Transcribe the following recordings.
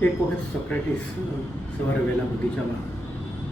એક વખત સોક્રેટિસ સવારે વહેલા બગીચામાં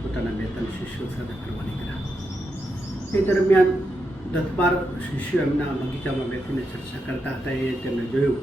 પોતાના બે ત્રણ શિષ્યો સાથે ફરવા નીકળ્યા. એ દરમિયાન દસ બાર શિષ્યો એમના બગીચામાં બેસીને ચર્ચા કરતા હતા. એ તેમને જોયું.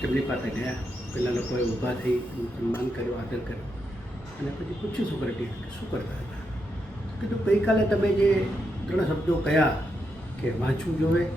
તેમની પાસે ગયા. પેલા લોકોએ ઊભા થઈ સન્માન કર્યો, આદર કર્યો. અને પછી પૂછ્યું સોક્રેટિસ કે શું કરતા હતા? કીધું, ગઈકાલે તમે જે ત્રણ શબ્દો કયા કે વાંચવું જોઈએ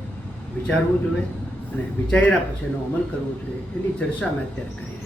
વિચારવું જોઈએ અને વિચાર્યા પછી એનો અમલ કરવો જોઈએ, એની ચર્ચા અમે અત્યારે કરી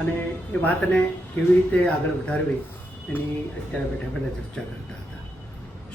અને એ વાતને કેવી રીતે આગળ વધારવી, એની અત્યારે બેઠા બેઠા ચર્ચા કરતા હતા.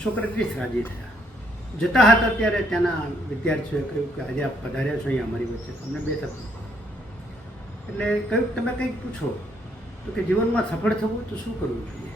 સોક્રેટીસ રાજી થયા. જતા હતા ત્યારે ત્યાંના વિદ્યાર્થીઓએ કહ્યું કે આજે આપ પધાર્યા છો અહીંયા અમારી વચ્ચે તમને બે શબ્દ એટલે કહ્યું, તમે કંઈક પૂછો, તો કે જીવનમાં સફળ થવું તો શું કરવું જોઈએ?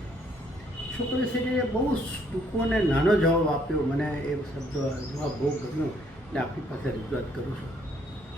છોકરી બહુ ટૂંકો અને નાનો જવાબ આપ્યો. મને એ શબ્દ જવાબ બહુ ગમ્યો, એટલે આપણી પાસે રજૂઆત કરું છું.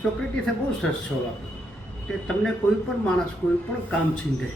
સોક્રેટીસે બહુ સરસ જવાબ આપ્યો. કે તમને કોઈ પણ માણસ કોઈ પણ કામ છીંધે,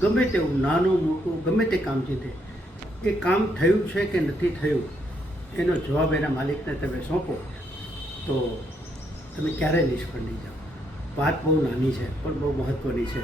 ગમે તેવું નાનું, મોટું, ગમે તે કામ છીંધે, એ કામ થયું છે કે નથી થયું, એનો જવાબ એના માલિકને તમે સોંપો, તો તમે ક્યારેય નિષ્ફળ નહીં જાઓ. વાત બહુ નાની છે, પણ બહુ મહત્ત્વની છે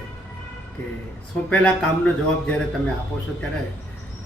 કે સોંપેલા કામનો જવાબ જ્યારે તમે આપો છો ત્યારે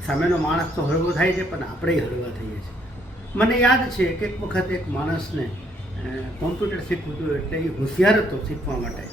સામેનો માણસ તો હળવો થાય છે, પણ આપણે હળવા થઈએ છીએ. મને યાદ છે કે એક વખત એક માણસને કોમ્પ્યુટર શીખવું હતું એટલે એ હોશિયાર હતો શીખવા માટે.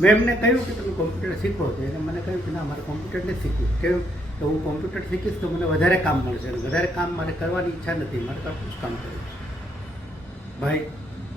મેં એમને કહ્યું કે તમે કોમ્પ્યુટર શીખો છો. એને મને કહ્યું કે ના, મારે કોમ્પ્યુટર નથી શીખવું. કેવું તો હું કોમ્પ્યુટર શીખીશ તો મને વધારે કામ મળશે. વધારે કામ મારે કરવાની ઈચ્છા નથી. મારે તો આટલું જ કામ કરવું ભાઈ,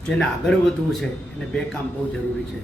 જેને આગળ વધવું છે, એને બે કામ બહુ જરૂરી છે.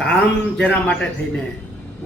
કામ જેના માટે થઈને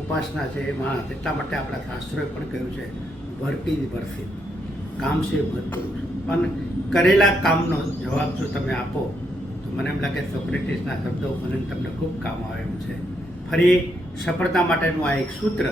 ઉપાસના છે, એ માણસ એટલા માટે આપણા શાસ્ત્રોએ પણ કહ્યું છે ઇઝ વર્સિપ કામ છે છું પણ કરેલા કામનો જવાબ જો તમે આપો, તો મને એમ લાગે સોક્રેટિસના શબ્દો મને તમને ખૂબ કામ આવે એમ છે. ફરી સફળતા માટેનું આ એક સૂત્ર,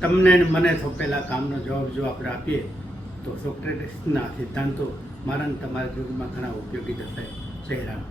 તમને મને સોંપેલા કામનો જવાબ જો આપણે આપીએ, તો સોક્રેટિસના સિદ્ધાંતો મારા તમારા જીવનમાં ઘણા ઉપયોગી થશે. જય રામ.